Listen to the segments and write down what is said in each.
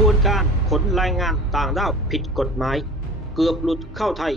บวนการขนแรงงานต่างด้าวผิดกฎหมาย เกือบหลุดเข้าไทย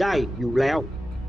ได้อยู่แล้ว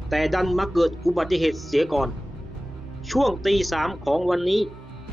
แต่ดันมาเกิดอุบัติเหตุเสียก่อน ช่วงตีสามของวันนี้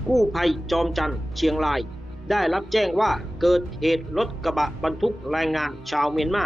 กู้ภัยจอมจันทร์เชียงราย ได้รับแจ้งว่าเกิดเหตุรถกระบะบรรทุกแรงงานชาวเมียนมา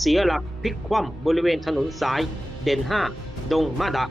เสียหลักพลิกคว่ำบริเวณถนนสายเด่น 5 ดงมาดะ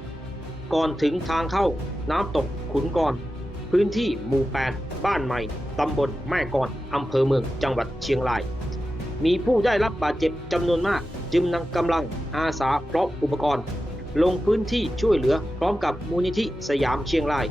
ก่อนถึงทางเข้าน้ำตกขุนกร พื้นที่หมู่ 8 บ้านใหม่ ตำบลแม่กอนอำเภอเมืองจังหวัดเชียงราย มีผู้ได้รับบาดเจ็บจำนวนมาก จึงนำกำลังอาสาพร้อมอุปกรณ์ ลงพื้นที่ช่วยเหลือพร้อมกับมูลนิธิสยามเชียงราย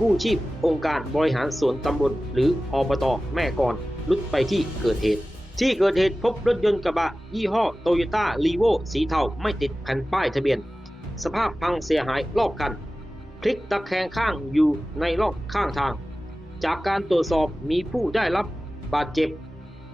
กู้ชีพองค์การบริหารส่วนตำบลหรืออบตแม่กอนลุดไปที่เกิดเหตุที่เกิดเหตุพบรถยนต์กระบะ ยี่ห้อโตโยต้ารีโวสีเทาไม่ติดแผ่นป้ายทะเบียน สภาพพังเสียหายรอบคัน พลิกตะแคงข้างอยู่ในร่องข้างทาง จากการตรวจสอบมีผู้ได้รับบาดเจ็บ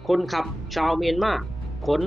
คนขับชาวเมียนมาขน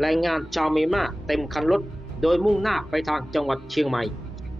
แรงงานชาวเมียนมาเต็มคันรถ โดยมุ่งหน้าไปทางจังหวัดเชียงใหม่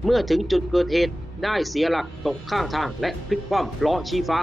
เมื่อถึงจุดเกิดเหตุได้เสียหลักตกข้างทางและพลิกคว่ำล้อชี้ฟ้า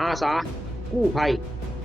อาสา กู้ภัย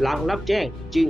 หลังรับแจ้งจึง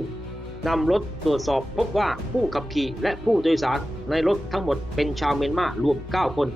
นำรถตรวจสอบพบว่าผู้ขับขี่และผู้โดยสารในรถทั้งหมดเป็นชาวเมียนมารวม 9 คน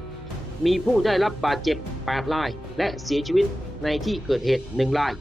มีผู้ได้รับบาดเจ็บ 8 ราย และเสียชีวิตในที่เกิดเหตุ 1 ราย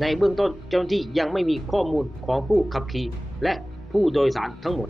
ในเบื้องต้นเจ้าหน้าที่ยังไม่มีข้อมูลของผู้ขับขี่และผู้โดยสารทั้งหมด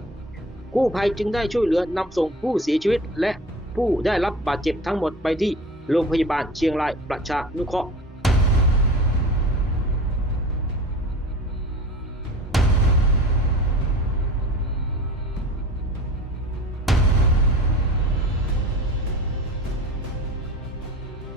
กู้ภัยจึงได้ช่วยเหลือนำส่งผู้เสียชีวิต และผู้ได้รับบาดเจ็บทั้งหมดไปที่โรงพยาบาลเชียงรายประชานุเคราะห์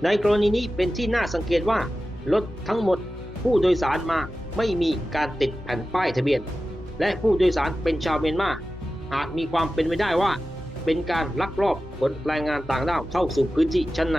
ในกรณีนี้เป็นที่น่าสังเกตว่า รถทั้งหมดผู้โดยสารมาไม่มีการติดแผ่นป้ายทะเบียน และผู้โดยสารเป็นชาวเมียนมาอาจมีความเป็นไปได้ว่า เป็นการลักลอบขนแรงงานต่างด้าวเข้าสู่พื้นที่ชั้นใน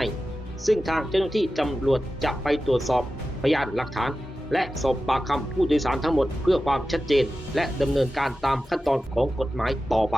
ซึ่งทางเจ้าหน้าที่ตำรวจจะไปตรวจสอบพยานหลักฐาน และสอบปากคำผู้โดยสารทั้งหมดเพื่อความชัดเจน และดำเนินการตามขั้นตอนของกฎหมายต่อไป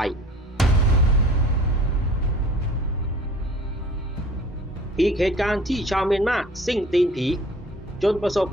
อีกเหตุการณ์ที่ชาวเมียนมาซิ่งตีนผี จนประสบ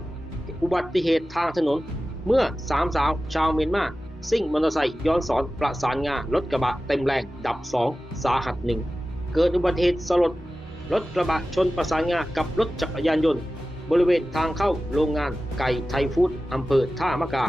อุบัติเหตุทางถนน เมื่อสามสาวชาวเมียนมาซิ่งมอเตอร์ไซค์ย้อนสอนประสานงารถกระบะเต็มแรงดับ 2 สาหัสหนึ่งเกิดอุบัติเหตุสลดรถกระบะชนประสานงากับรถจักรยานยนต์ บริเวณทางเข้าโรงงานไก่ไทยฟู้ดอำเภอท่ามะกา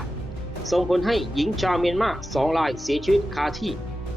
ส่งผลให้หญิงชาวเมียนมาสองรายเสียชีวิตคาที่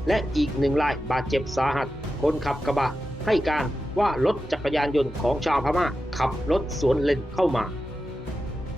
และอีกหนึ่งรายบาดเจ็บสาหัส คนขับกระบะให้การ ว่ารถจักรยานยนต์ของชาวพม่าขับรถสวนเลนเข้ามา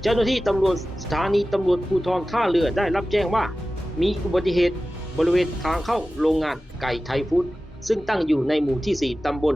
เจ้าหน้าที่ตำรวจสถานีตำรวจภูธรท่าเรือได้รับแจ้งว่า มีอุบัติเหตุบริเวณทางเข้าโรงงานไก่ไทยฟู้ดซึ่งตั้งอยู่ในหมู่ที่ 4 ตำบล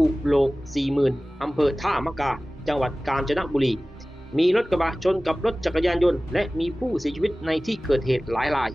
อุโลก 40,000 อำเภอท่ามะกา จังหวัดกาญจนบุรี มีรถกระบะชนกับรถจักรยานยนต์ และมีผู้เสียชีวิตในที่เกิดเหตุหลายราย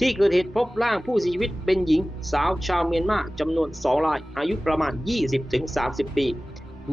ที่เกิดเหตุพบร่างผู้เสียชีวิตเป็นหญิงสาวชาวเมียนมาจำนวน 2 ราย อายุประมาณ 20-30 ปี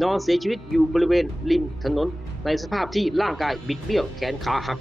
นอนเสียชีวิตอยู่บริเวณริมถนน ในสภาพที่ร่างกายบิดเบี้ยวแขนขาหัก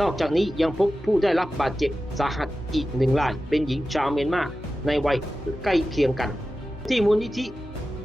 นอกจากนี้ยังพบผู้ได้รับบาดเจ็บสาหัสอีกหนึ่งราย เป็นหญิงชาวเมียนมาในวัยใกล้เคียงกัน ที่มูลนิธิ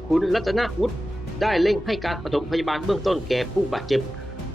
คุณรัตนวุฒิได้เร่งให้การปฐมพยาบาลเบื้องต้นแก่ผู้บาดเจ็บ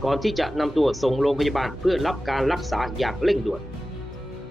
ก่อนที่จะนำตัวส่งโรงพยาบาลเพื่อรับการรักษาอย่างเร่งด่วน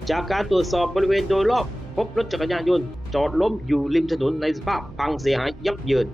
จากการตรวจสอบบริเวณโดยรอบพบรถจักรยานยนต์จอดล้มอยู่ริมถนนในสภาพพังเสียหายยับเยิน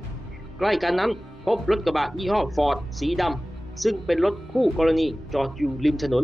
ใกล้กันนั้นพบรถกระบะยี่ห้อฟอร์ดสีดำซึ่งเป็นรถคู่กรณีจอดอยู่ริมถนน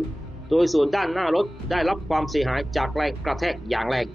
โดยส่วนด้านหน้ารถได้รับความเสียหายจากแรงกระแทกอย่างแรง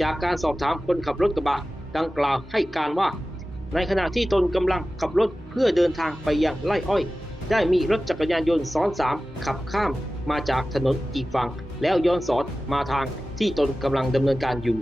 จากการสอบถามคนขับรถกระบะดังกล่าวให้การว่า ในขณะที่ตนกำลังขับรถเพื่อเดินทางไปยังไร่อ้อย ได้มีรถจักรยานยนต์ซ้อนสามขับข้ามมาจากถนนอีกฝั่ง แล้วย้อนสอนมาทางที่ตนกำลังดำเนินการอยู่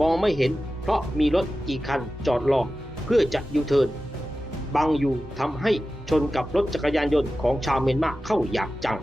มองไม่เห็นเพราะมีรถอีกคันจอดรอเพื่อจะยูเทิร์นบังอยู่ทำให้ชนกับรถจักรยานยนต์ของชาวเมียนมาเข้าอย่างจัง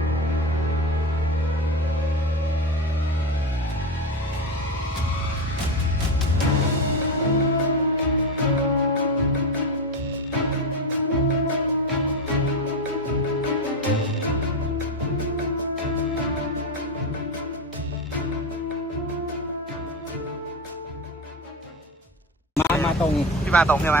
ตรงพี่มาตรงใช่ไหม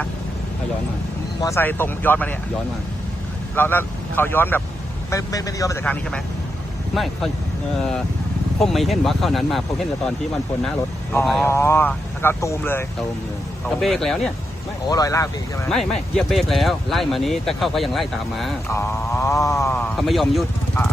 เขาย้อนมา มอไซค์ตรงย้อนมาเนี่ยย้อนมาแล้วแล้วเขาย้อนแบบไม่ไม่ไม่ได้ย้อนมาจากทางนี้ใช่ไหมไม่เขาเอ่อผมไม่เห็นว่าเข้านั้นมาผมเห็นแต่ตอนที่มันพ้นหน้ารถรอ๋ถอไหนอะแล้วก็ตูมเลยตูมเลยตูมก็เบรกแล้วเนี่ยโอ้รอยลากไปอีกใช่ไหมไม่ไม่เหยียบเบรกแล้วไล่มานี้แต่เขาก็ยังไล่ตามมาอ๋อเขาไม่ยอมหยุด อ่า